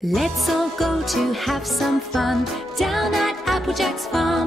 Let's all go to have some fun down at Applejack's farm.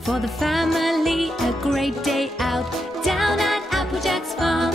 For the family, a great day out down at Applejack's farm.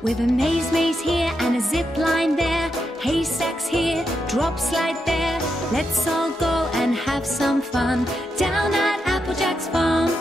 With a maze maze here and a zip line there, haystacks here, drop slide there. Let's all go and have some fun down at Applejack's farm.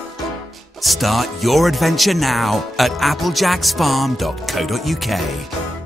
Start your adventure now at applejacksfarm.co.uk.